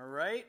All right.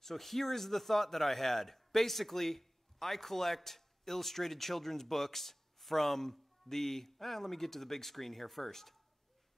So here is the thought that I had. Basically, I collect illustrated children's books from the. Eh, let me get to the big screen here first.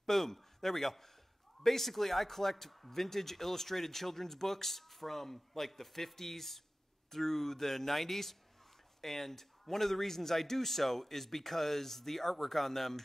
Boom. There we go. Basically, I collect vintage illustrated children's books from like the 50s through the 90s. And one of the reasons I do so is because the artwork on them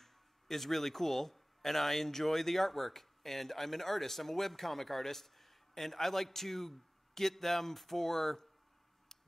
is really cool and I enjoy the artwork. And I'm an artist, I'm a webcomic artist, and I like to get them for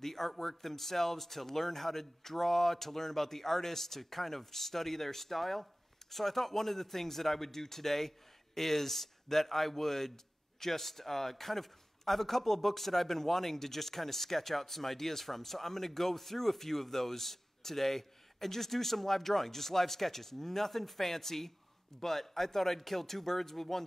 the artwork themselves, to learn how to draw, to learn about the artist, to kind of study their style. So I thought one of the things that I would do today is that I would just uh, kind of. I have a couple of books that I've been wanting to just kind of sketch out some ideas from. So I'm going to go through a few of those today and just do some live drawing, just live sketches. Nothing fancy, but I thought I'd kill two birds with one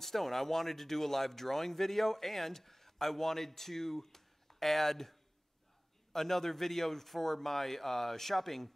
stone. I wanted to do a live drawing video and I wanted to add another video for my uh, shopping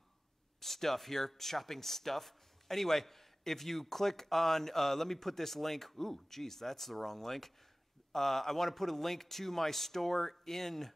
stuff here, shopping stuff. Anyway, if you click on, uh, let me put this link. Ooh, geez, that's the wrong link. Uh, I want to put a link to my store in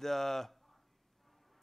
the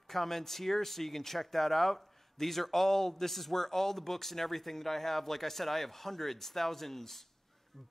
comments here so you can check that out. These are all, this is where all the books and everything that I have, like I said, I have hundreds, thousands,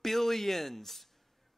billions.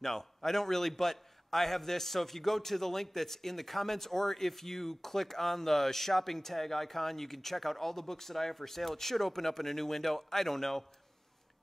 No, I don't really, but I have this. So if you go to the link that's in the comments, or if you click on the shopping tag icon, you can check out all the books that I have for sale. It should open up in a new window. I don't know,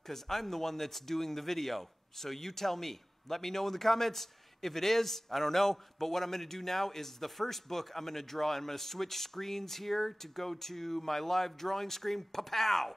because I'm the one that's doing the video. So you tell me. Let me know in the comments. If it is, I don't know. But what I'm going to do now is the first book I'm going to draw. I'm going to switch screens here to go to my live drawing screen. Pow!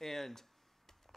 And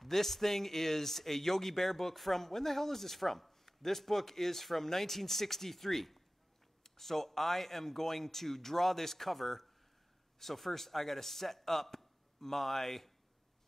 this thing is a Yogi Bear book from, when the hell is this from? This book is from 1963. So I am going to draw this cover. So first I got to set up my, I'm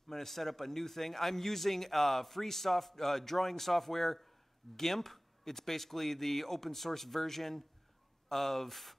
going to set up a new thing. I'm using uh, free soft uh, drawing software, GIMP. It's basically the open source version of,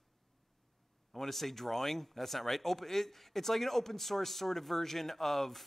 I want to say drawing. That's not right. Open, it, it's like an open source sort of version of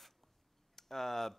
uh,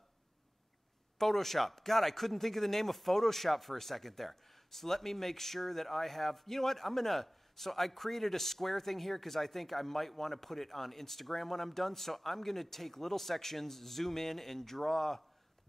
Photoshop. God, I couldn't think of the name of Photoshop for a second there. So let me make sure that I have, you know what? I'm to, so I created a square thing here because I think I might want to put it on Instagram when I'm done. So I'm to take little sections, zoom in, and draw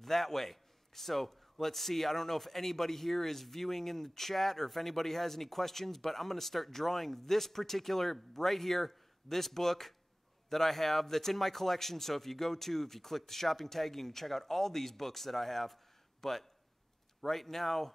that way. So let's see. I don't know if anybody here is viewing in the chat or if anybody has any questions, but I'm going to start drawing this particular, right here, this book that I have that's in my collection. So if you go to, if you click the shopping tag, you can check out all these books that I have. But right now,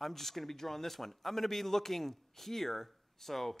I'm just going to be drawing this one. I'm going to be looking here. So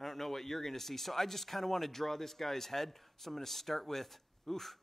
I don't know what you're going to see. So I just kind of want to draw this guy's head. So I'm going to start with, oof,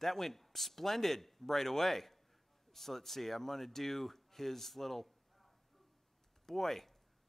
that went splendid right away. So let's see, I'm going to do his little, boy,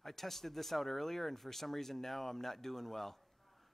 I tested this out earlier and for some reason now I'm not doing well.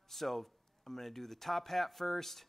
So I'm going to do the top hat first.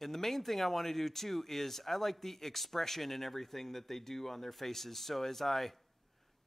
And the main thing I want to do too is I like the expression and everything that they do on their faces. So as I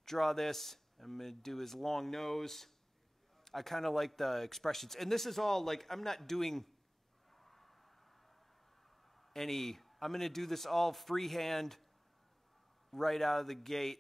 draw this, I'm going to do his long nose. I kind of like the expressions. And this is all like, I'm not doing any, I'm going to do this all freehand right out of the gate.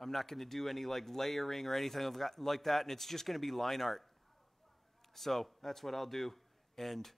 I'm not going to do any like layering or anything like that, and it's just going to be line art. So that's what I'll do. And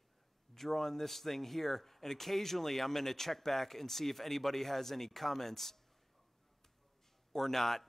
drawing this thing here, and occasionally I'm going to check back and see if anybody has any comments or not.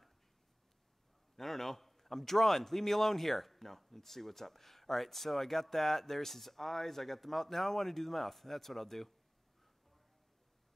I don't know. I'm drawing. Leave me alone here. No, let's see what's up. All right, so I got that. There's his eyes. I got the mouth. Now I want to do the mouth. That's what I'll do.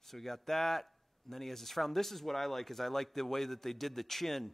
So we got that. And then he has his frown. This is what I like, is I like the way that they did the chin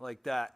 like that.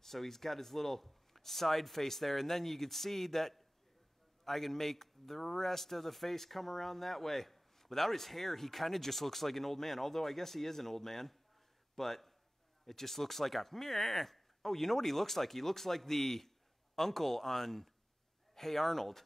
So he's got his little side face there. And then you can see that I can make the rest of the face come around that way. Without his hair, he kind of just looks like an old man. Although I guess he is an old man. But it just looks like a... Meh. Oh, you know what he looks like? He looks like the uncle on Hey Arnold.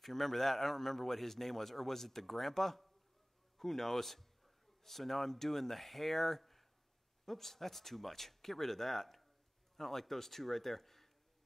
If you remember that. I don't remember what his name was. Or was it the grandpa? Who knows? So now I'm doing the hair. Oops, that's too much. Get rid of that. I don't like those two right there.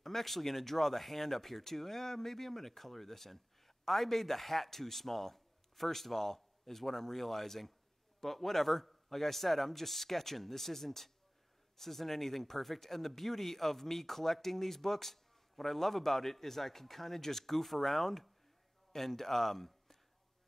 I'm actually going to draw the hand up here too. Eh, maybe I'm going to color this in. I made the hat too small, first of all. is what I'm realizing. But whatever. Like I said, I'm just sketching. This isn't this isn't anything perfect. And the beauty of me collecting these books, what I love about it is I can kind of just goof around, and um,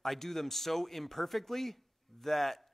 I do them so imperfectly that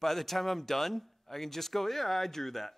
by the time I'm done, I can just go, yeah, I drew that.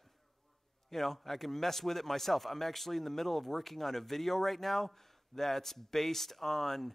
You know, I can mess with it myself. I'm actually in the middle of working on a video right now that's based on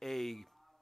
a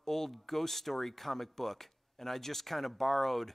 old ghost story comic book and I just kind of borrowed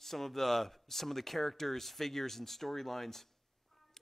some of the some of the characters, figures and storylines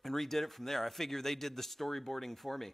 and redid it from there. I figure they did the storyboarding for me.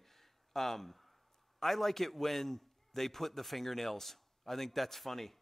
Um, I like it when they put the fingernails. I think that's funny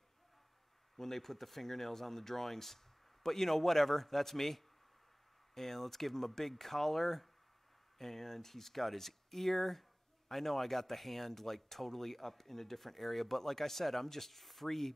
when they put the fingernails on the drawings. But you know, whatever. That's me. And let's give him a big collar. And he's got his ear. I know I got the hand like totally up in a different area, but like I said, I'm just free.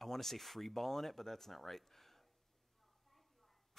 I want to say free balling it, but that's not right.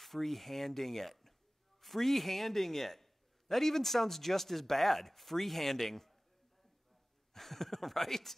Free handing it. Free handing it. That even sounds just as bad. Free handing. right?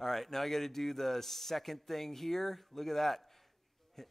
All right, now I got to do the second thing here. Look at that.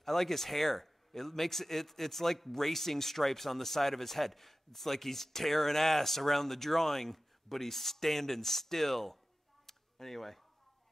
I like his hair. It makes it it's like racing stripes on the side of his head. It's like he's tearing ass around the drawing, but he's standing still. Anyway,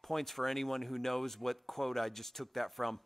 points for anyone who knows what quote I just took that from.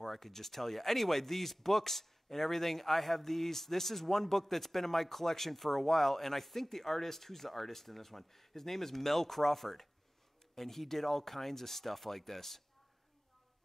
Or I could just tell you. Anyway, these books and everything, I have these. This is one book that's been in my collection for a while, and I think the artist, who's the artist in this one? His name is Mel Crawford. And he did all kinds of stuff like this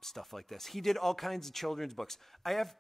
stuff like this. He did all kinds of children's books. I have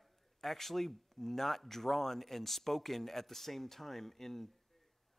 actually not drawn and spoken at the same time in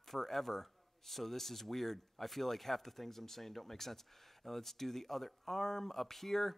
forever. So this is weird. I feel like half the things I'm saying don't make sense. Now let's do the other arm up here.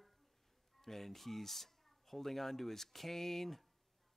And he's holding on to his cane,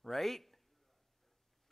right?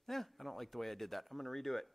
Yeah, I don't like the way I did that. I'm going to redo it.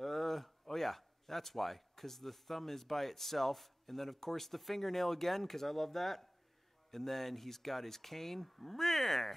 Uh, oh yeah, that's why. Because the thumb is by itself. And then, of course, the fingernail again, because I love that. And then he's got his cane. Meh.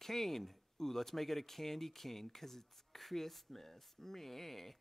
Cane. Ooh, let's make it a candy cane because it's Christmas. Meh.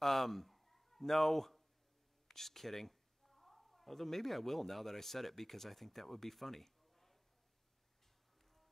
Um, no, just kidding. Although maybe I will now that I said it because I think that would be funny.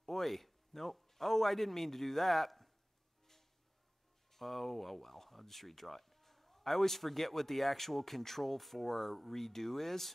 Oi. No. Oh, I didn't mean to do that. Oh, oh well. I'll just redraw it. I always forget what the actual control for redo is.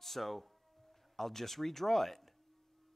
So I'll just redraw it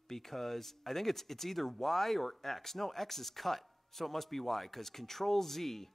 because I think it's it's either Y or X. No, X is cut, so it must be Y because Control Z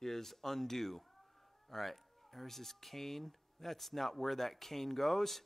is undo. All right, there's this cane. That's not where that cane goes.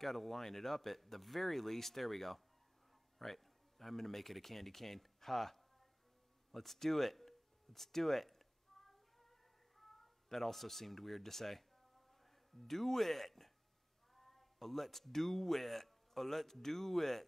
Got to line it up at the very least. There we go. Right, I'm going to make it a candy cane. Ha. Let's do it. Let's do it. That also seemed weird to say. Do it. Let's do it. Oh, let's do it.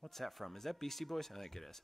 What's that from? Is that Beastie Boys? I think it is.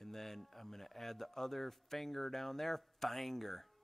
And then I'm going to add the other finger down there. Finger.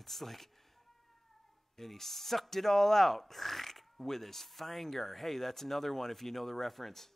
It's like, and he sucked it all out with his finger. Hey, that's another one if you know the reference.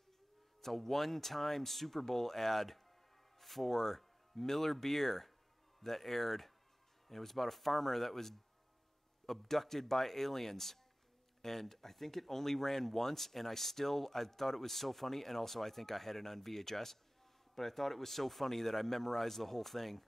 It's a one time Super Bowl ad for Miller Beer that aired. And it was about a farmer that was abducted by aliens and I think it only ran once and I still I thought it was so funny and also I think I had it on VHS but I thought it was so funny that I memorized the whole thing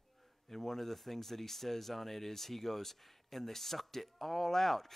and one of the things that he says on it is he goes and they sucked it all out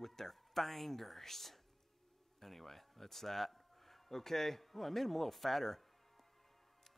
with their fingers. Anyway that's that. Okay. Oh I made him a little fatter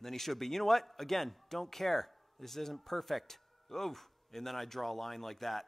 than he should be. You know what? Again don't care. This isn't perfect. Oh and then I draw a line like that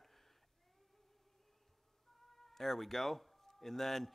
there we go. And then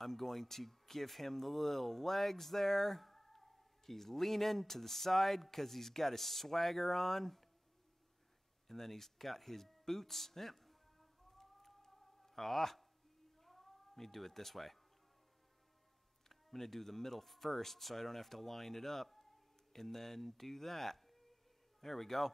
I'm going to give him the little legs there. He's leaning to the side because he's got his swagger on. And then he's got his boots. Yeah. Ah. Let me do it this way. I'm going to do the middle first so I don't have to line it up. And then do that. There we go.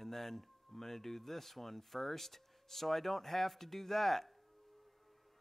And then I'm going to do this one first so I don't have to do that.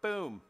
Boom.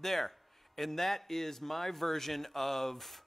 There. And that is my version of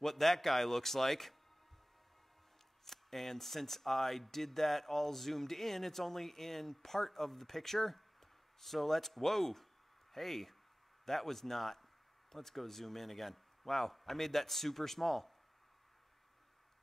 what that guy looks like. And since I did that all zoomed in, it's only in part of the picture. So let's, whoa, hey, that was not. Let's go zoom in again. Wow, I made that super small.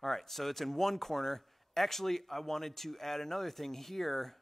All right, so it's in one corner. Actually, I wanted to add another thing here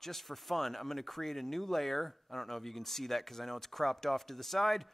just for fun. I'm going to create a new layer. I don't know if you can see that because I know it's cropped off to the side,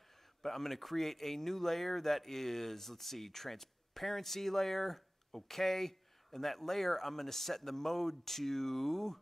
but I'm going to create a new layer that is, let's see, transparency layer. Okay. And that layer, I'm going to set the mode to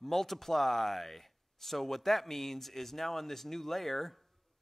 multiply. So what that means is now on this new layer,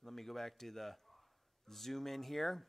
let me go back to the zoom in here.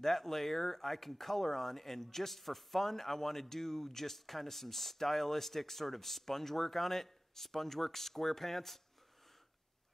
That layer I can color on, and just for fun, I want to do just kind of some stylistic sort of sponge work on it. Sponge work square pants.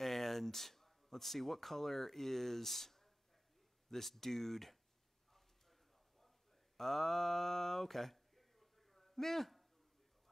And let's see, what color is this dude? Uh, okay. Meh.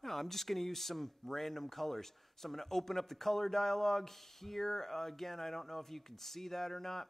No, I'm just going to use some random colors. So I'm to open up the color dialog here. Uh, again, I don't know if you can see that or not.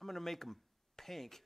I'm going to make them pink.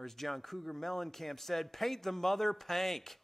Or as John Cougar Mellencamp said, paint the mother pank.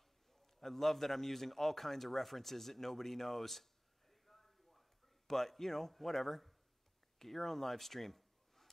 I love that I'm using all kinds of references that nobody knows. But, you know, whatever. Get your own live stream.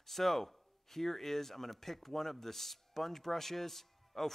So, here is, I'm going to pick one of the sponge brushes. Oh,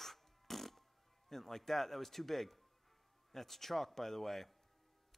didn't like that. That was too big. That's chalk, by the way. It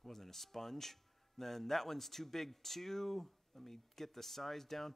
wasn't a sponge. And then that one's too big, too. Let me get the size down.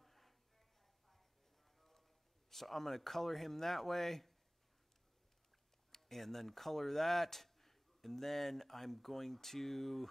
So I'm going to color him that way. And then color that. And then I'm going to...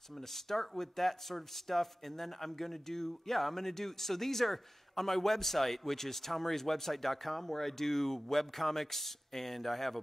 So I'm going to start with that sort of stuff, and then I'm going to do, yeah, I'm going to do, so these are on my website, which is tomrayswebsite.com, where I do web comics and I have a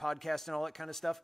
podcast and all that kind of stuff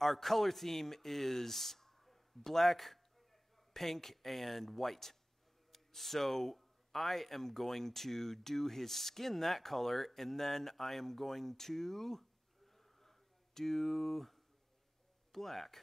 our color theme is black, pink, and white. So I am going to do his skin that color, and then I am going to do black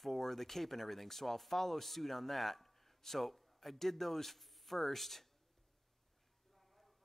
for the cape and everything. So I'll follow suit on that. So I did those first,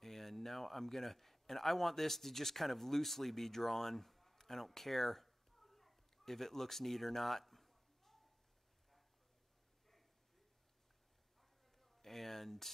and now I'm going to, and I want this to just kind of loosely be drawn. I don't care if it looks neat or not. And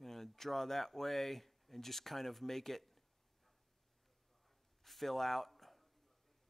I'm going to draw that way and just kind of make it fill out.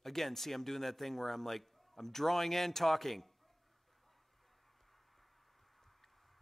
Again, see, I'm doing that thing where I'm like, I'm drawing and talking.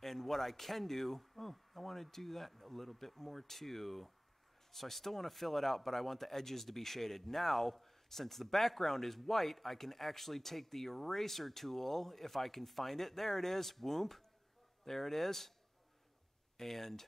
And what I can do, oh, I want to do that a little bit more too. So I still want to fill it out, but I want the edges to be shaded. Now, since the background is white, I can actually take the eraser tool, if I can find it. There it is. Whoop. There it is. And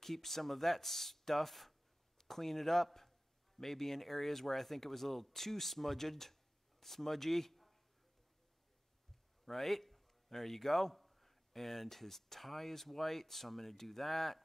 keep some of that stuff, clean it up. Maybe in areas where I think it was a little too smudged, smudgy. Right? There you go. And his tie is white, so I'm going to do that.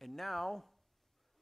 And now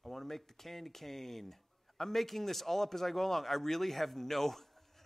I want to make the candy cane. I'm making this all up as I go along. I really have no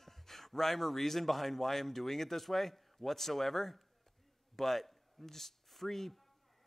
rhyme or reason behind why I'm doing it this way whatsoever, but I'm just free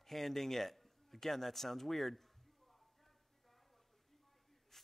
handing it. Again, that sounds weird.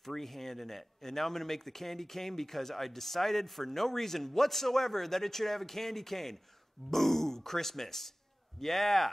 Free handing it. And now I'm going to make the candy cane because I decided for no reason whatsoever that it should have a candy cane. Boo, Christmas. Yeah.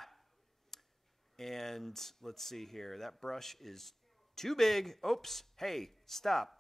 And let's see here. That brush is too big. Oops. Hey, stop.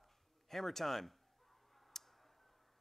Hammer time.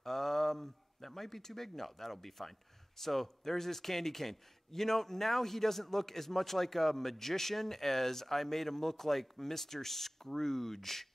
Um, that might be too big. No, that'll be fine. So there's his candy cane. You know, now he doesn't look as much like a magician as I made him look like Mr. Scrooge.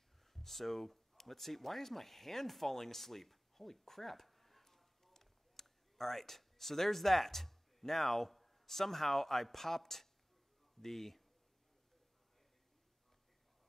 So let's see. Why is my hand falling asleep? Holy crap. All right. So there's that. Now, somehow I popped the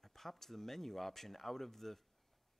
I popped the menu option out of the.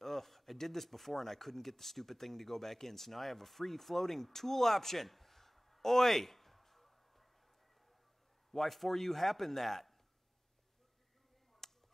Ugh, I did this before and I couldn't get the stupid thing to go back in. So now I have a free floating tool option. Oi! Why for you happen that?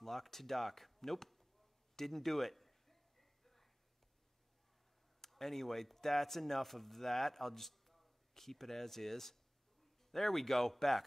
Lock to dock. Nope. Didn't do it. Anyway, that's enough of that. I'll just keep it as is. There we go. Back.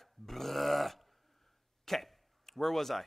Okay. Where was I?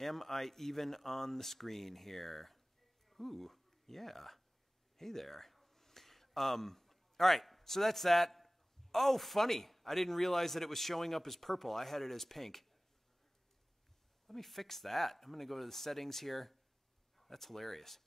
Am I even on the screen here? Ooh, yeah. Hey there. Um, all right, so that's that. Oh, funny. I didn't realize that it was showing up as purple. I had it as pink. Let me fix that. I'm going to go to the settings here. That's hilarious.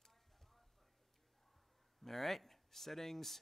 All right, settings.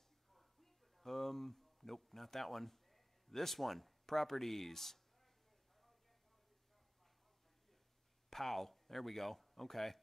Um, nope, not that one. This one, properties. Pow. There we go. Okay.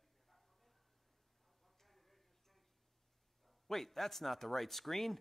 Wait, that's not the right screen.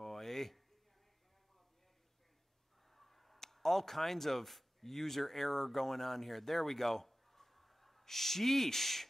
Oi. All kinds of user error going on here. There we go. Sheesh.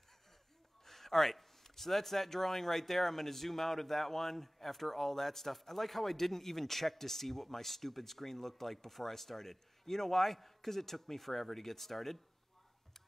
all right. So that's that drawing right there. I'm going to zoom out of that one after all that stuff. I like how I didn't even check to see what my stupid screen looked like before I started. You know why? Because it took me forever to get started.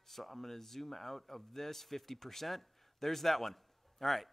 So I'm going to zoom out of this 50%. There's that one. All right.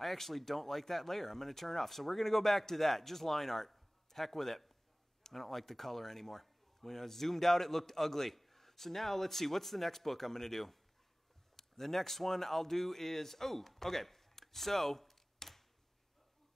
I actually don't like that layer. I'm going to turn it off. So we're going to go back to that. Just line art. Heck with it. I don't like the color anymore. When I zoomed out, it looked ugly. So now let's see. What's the next book I'm going to do? The next one I'll do is, oh, okay. So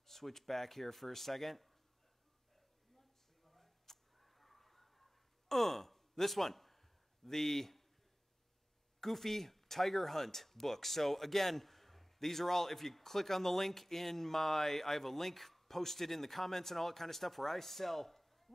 switch back here for a second. Uh, this one, the Goofy Tiger Hunt book. So again, these are all, if you click on the link in my, I have a link posted in the comments and all that kind of stuff where I sell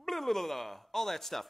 blah, blah, blah, all that stuff.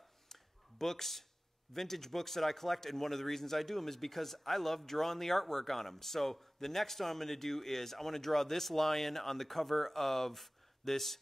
Books, vintage books that I collect, and one of the reasons I do them is because I love drawing the artwork on them. So the next one I'm going to do is I want to draw this lion on the cover of this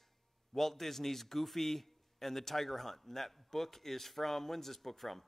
Walt Disney's Goofy and the Tiger Hunt. And that book is from, when's this book from?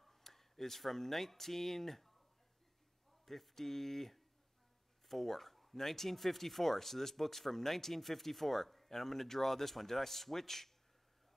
Is from 1954. 1954. So this book's from 1954. And I'm going to draw this one. Did I switch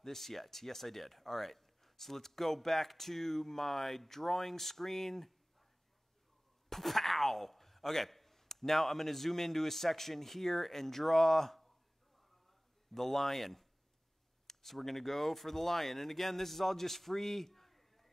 this yet? Yes, I did. All right. So let's go back to my drawing screen. Pow! Okay. Now I'm going to zoom into a section here and draw the lion. So we're going to go for the lion. And again, this is all just free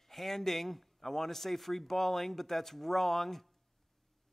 handing. I want to say free balling, but that's wrong.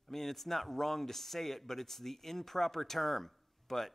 I mean, it's not wrong to say it, but it's the improper term. But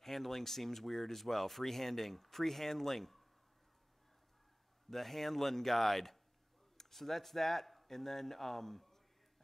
handling seems weird as well. Free handing, free handling. The handling guide. So that's that. And then um,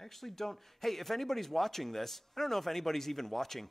I actually don't. Hey, if anybody's watching this, I don't know if anybody's even watching.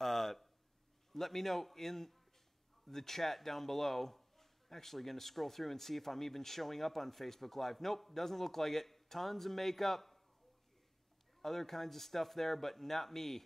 Uh, let me know in the chat down below. Actually, going to scroll through and see if I'm even showing up on Facebook Live. Nope, doesn't look like it. Tons of makeup, other kinds of stuff there, but not me.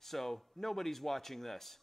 So nobody's watching this.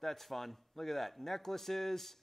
That's fun. Look at that. Necklaces,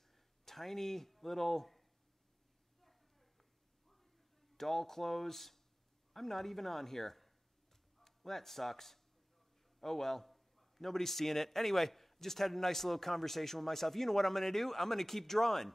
tiny little doll clothes. I'm not even on here. Well, that sucks. Oh well. Nobody's seeing it. Anyway, just had a nice little conversation with myself. You know what I'm going to do? I'm going to keep drawing.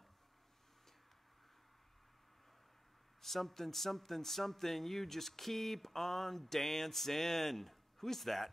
Something, something, something. You just keep on dancing. Who's that?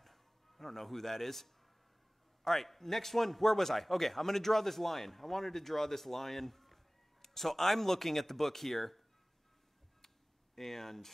I don't know who that is. All right, next one. Where was I? Okay, I'm going to draw this lion. I wanted to draw this lion. So I'm looking at the book here. And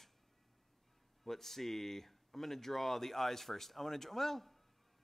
let's see. I'm going to draw the eyes first. I want to draw, well,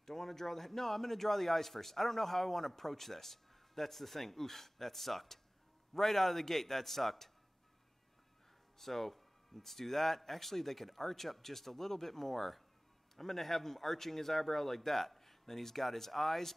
don't want to draw the head. No, I'm going to draw the eyes first. I don't know how I want to approach this. That's the thing. Oof, that sucked. Right out of the gate, that sucked. So let's do that. Actually, they could arch up just a little bit more. I'm going to have him arching his eyebrow like that. Then he's got his eyes.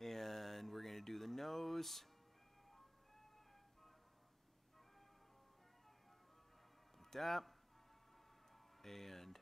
And we're going to do the nose. Like that. And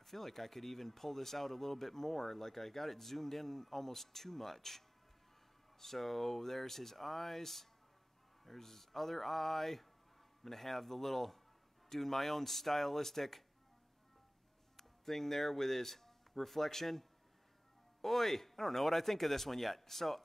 I feel like I could even pull this out a little bit more. Like I got it zoomed in almost too much. So there's his eyes. There's his other eye. I'm going to have the little, doing my own stylistic thing there with his reflection. Oi, I don't know what I think of this one yet. So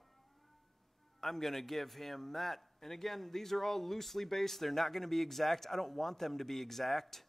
I'm going to give him that. And again, these are all loosely based. They're not going to be exact. I don't want them to be exact.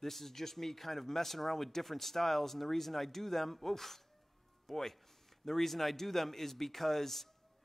This is just me kind of messing around with different styles, and the reason I do them, oof, boy. The reason I do them is because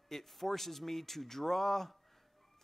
it forces me to draw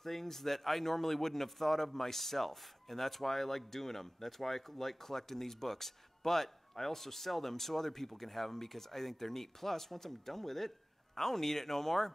things that I normally wouldn't have thought of myself. And that's why I like doing them. That's why I like collecting these books. But I also sell them so other people can have them because I think they're neat. Plus, once I'm done with it, I don't need it no more.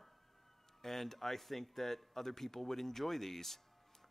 And I think that other people would enjoy these.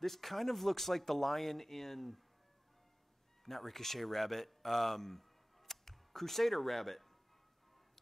This kind of looks like the lion in, not Ricochet Rabbit, um, Crusader Rabbit,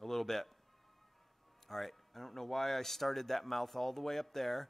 a little bit. All right, I don't know why I started that mouth all the way up there.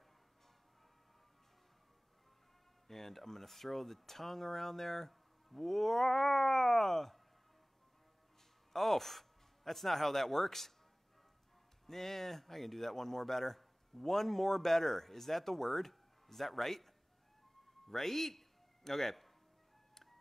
And I'm going to throw the tongue around there. Whoa! Oh, that's not how that works. Nah, I can do that one more better. One more better. Is that the word? Is that right? Right? Okay.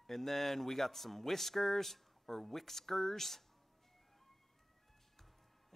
And then we got some whiskers or whiskers.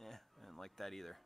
Yeah, I didn't like that either.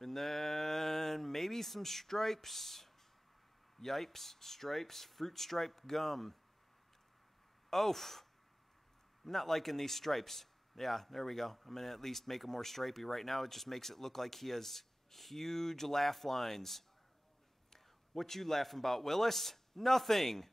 And then maybe some stripes. Yipes, stripes, fruit stripe gum. Oaf. I'm not liking these stripes. Yeah, there we go. I'm going to at least make them more stripy. Right now, it just makes it look like he has huge laugh lines. What you laughing about, Willis? Nothing.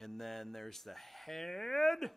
And then there's the head.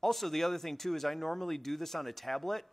Also, the other thing too is I normally do this on a tablet,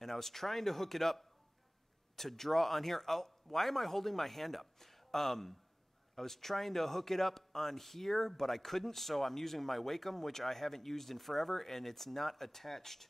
and I was trying to hook it up to draw on here. Oh, why am I holding my hand up? Um, I was trying to hook it up on here, but I couldn't, so I'm using my Wacom, which I haven't used in forever, and it's not attached.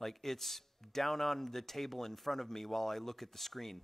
Like it's down on the table in front of me while I look at the screen.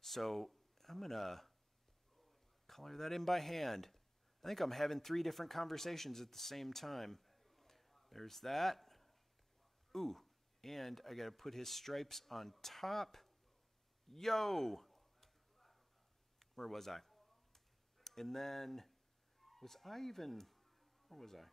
So I'm going to color that in by hand. I think I'm having three different conversations at the same time. There's that. Ooh, and I got to put his stripes on top. Yo! Where was I? And then, was I even, where was I?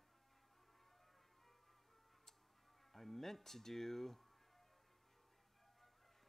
I meant to do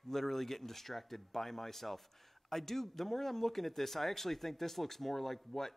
literally getting distracted by myself. I do, the more I'm looking at this, I actually think this looks more like what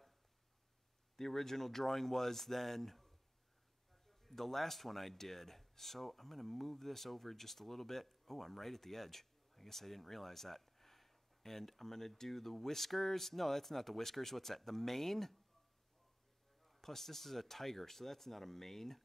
the original drawing was than the last one I did. So I'm going to move this over just a little bit. Oh, I'm right at the edge. I guess I didn't realize that. And I'm going to do the whiskers. No, that's not the whiskers. What's that? The mane? Plus, this is a tiger, so that's not a mane.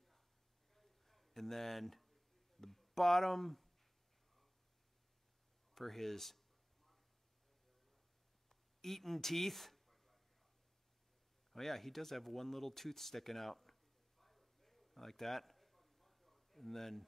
And then the bottom for his eaten teeth. Oh, yeah, he does have one little tooth sticking out. like that. And then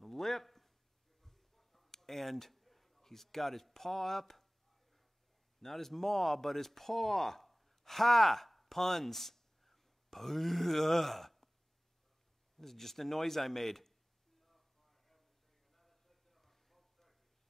the lip. And he's got his paw up. Not his maw, but his paw. Ha! Puns. This is just a noise I made.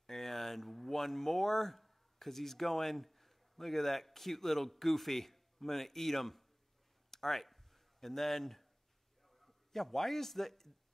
And one more, because he's going, look at that cute little goofy. I'm going to eat him. All right. And then, yeah, why is the,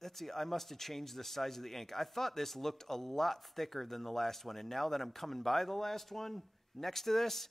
let's see, I must have changed the size of the ink. I thought this looked a lot thicker than the last one. And now that I'm coming by the last one, next to this,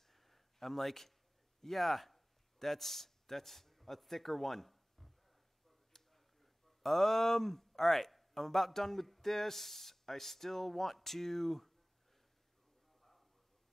I'm like, yeah, that's that's a thicker one. Um, all right, I'm about done with this. I still want to.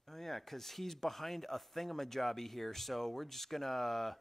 Oh yeah, because he's behind a thingamajobby here, so we're just gonna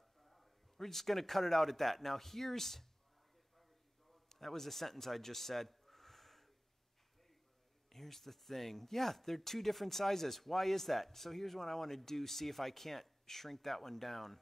we're just gonna cut it out at that. Now here's that was a sentence I just said. Here's the thing. Yeah, they're two different sizes. Why is that? So here's what I want to do, see if I can't shrink that one down.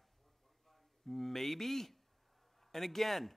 Maybe. And again,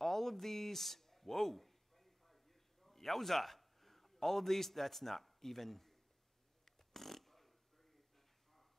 all of these, whoa, yowza. All of these, that's not even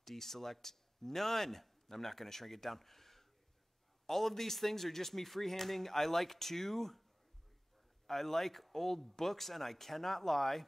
deselect none. I'm not going to shrink it down. All of these things are just me freehanding. I like to I like old books and I cannot lie.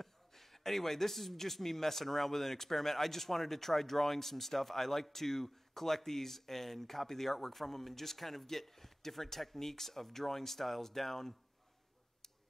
anyway, this is just me messing around with an experiment. I just wanted to try drawing some stuff. I like to collect these and copy the artwork from them and just kind of get different techniques of drawing styles down.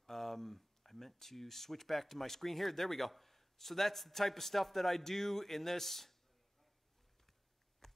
Um, I meant to switch back to my screen here. There we go. So that's the type of stuff that I do in this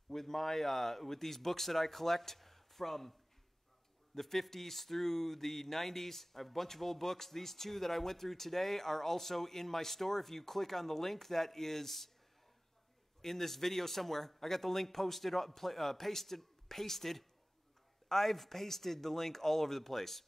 with my uh, with these books that I collect from the 50s through the 90s. I have a bunch of old books. These two that I went through today are also in my store. If you click on the link that is in this video somewhere, I got the link posted, uh, pasted, pasted. I've pasted the link all over the place.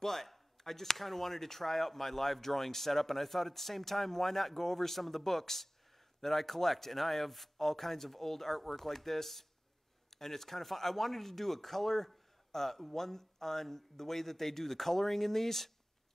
But I just kind of wanted to try out my live drawing setup, and I thought at the same time, why not go over some of the books that I collect? And I have all kinds of old artwork like this, and it's kind of fun. I wanted to do a color uh, one on the way that they do the coloring in these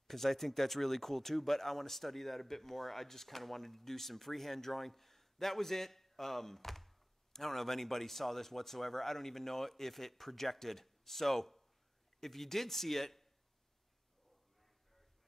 because I think that's really cool too. But I want to study that a bit more. I just kind of wanted to do some freehand drawing. That was it. Um, I don't know if anybody saw this whatsoever. I don't even know if it projected. So if you did see it,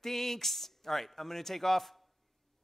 thanks. All right, I'm going to take off.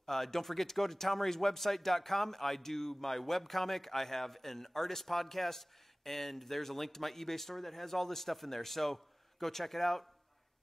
Uh, don't forget to go to tomrayswebsite.com. I do my web comic. I have an artist podcast and there's a link to my eBay store that has all this stuff in there. So go check it out,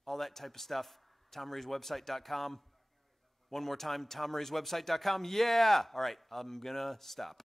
all that type of stuff. TomRaysWebsite.com. One more time, TomRaysWebsite.com. Yeah. All right, I'm going to stop.